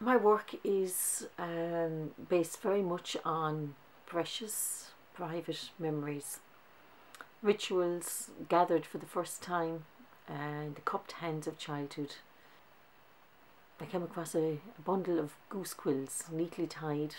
My work is um, based very much on precious private memories, rituals gathered for the first time, and the cupped hands of childhood. I came across a, a bundle of goose quills neatly tied,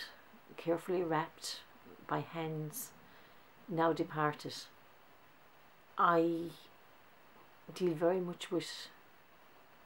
carefully wrapped by hands now departed. I deal very much with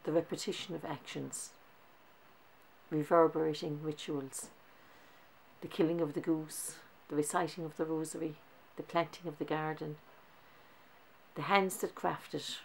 the repetition of actions, reverberating rituals, the killing of the goose, the reciting of the rosary, the planting of the garden, the hands that crafted,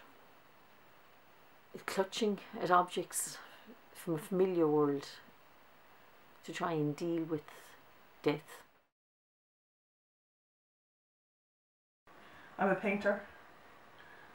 clutching at objects from a familiar world to try and deal with death. I'm a painter.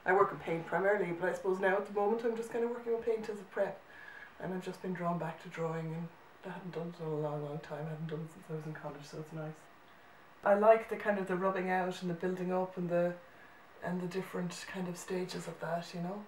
I work in paint primarily, but I suppose now at the moment I'm just kind of working with paint as a prep. And I've just been drawn back to drawing and I hadn't done it in a long, long time. I hadn't done it since I was in college, so it's nice. I like the kind of the rubbing out and the building up and the and the different kind of stages of that, you know.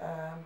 Um,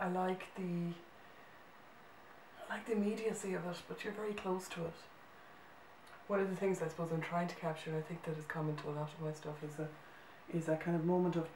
I like the I like the immediacy of it, but you're very close to it. One of the things I suppose I'm trying to capture, and I think that is common to a lot of my stuff, is a is that kind of moment of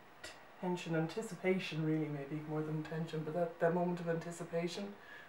tension, anticipation, really, maybe more than tension, but that, that moment of anticipation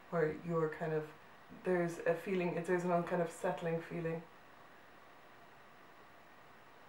where you're kind of there's a feeling, there's an kind of settling feeling,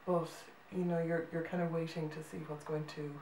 but you know you're you're kind of waiting to see what's going to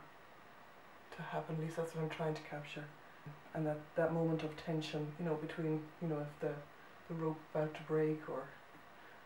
to happen. At least that's what I'm trying to capture, and that that moment of tension, you know, between you know if the the rope about to break or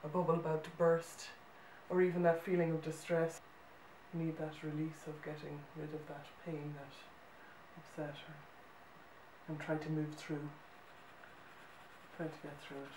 a bubble about to burst, or even that feeling of distress. Need that release of getting rid of that pain, that upset, her and try trying to move through, trying to get through it.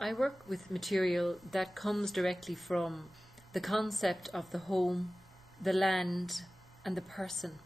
I work with material that comes directly from the concept of the home, the land, and the person.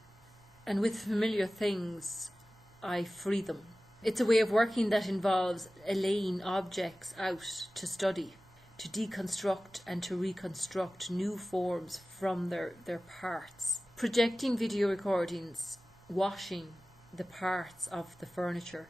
And with familiar things, I free them. It's a way of working that involves laying objects out to study, to deconstruct and to reconstruct new forms from their, their parts. Projecting video recordings, washing the parts of the furniture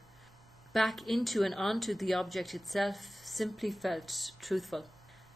back into and onto the object itself simply felt truthful.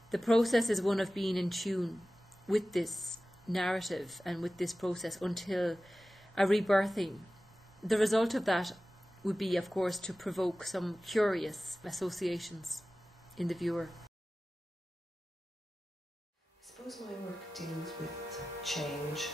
The process is one of being in tune with this narrative and with this process until a rebirthing. The result of that would be, of course, to provoke some curious associations in the viewer. I suppose my work deals with change.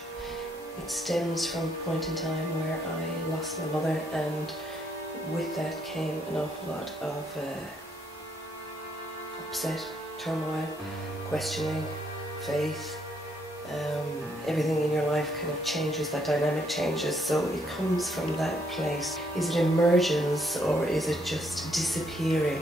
It stems from a point in time where I lost my mother, and with that came an awful lot of uh, upset, turmoil, questioning, faith, um, everything in your life kind of changes, that dynamic changes. So it comes from that place. Is it emergence or is it just disappearing?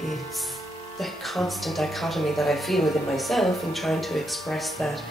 It's that constant dichotomy that I feel within myself and trying to express that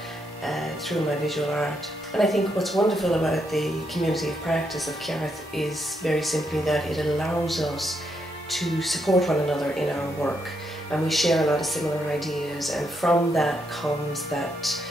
uh, through my visual art. And I think what's wonderful about the community of practice of Cearta is very simply that it allows us to support one another in our work and we share a lot of similar ideas and from that comes that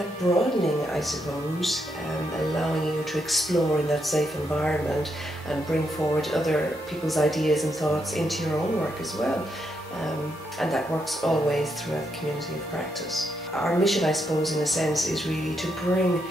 that broadening, I suppose, um, allowing you to explore in that safe environment and bring forward other people's ideas and thoughts into your own work as well. Um, and that works always throughout the community of practice. Our mission, I suppose, in a sense, is really to bring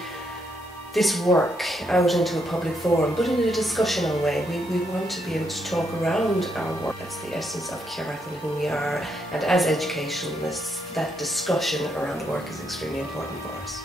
this work out into a public forum, but in a discussional way. We, we want to be able to talk around our work. That's the essence of Cearta and who we are. And as educationalists, that discussion around the work is extremely important for us.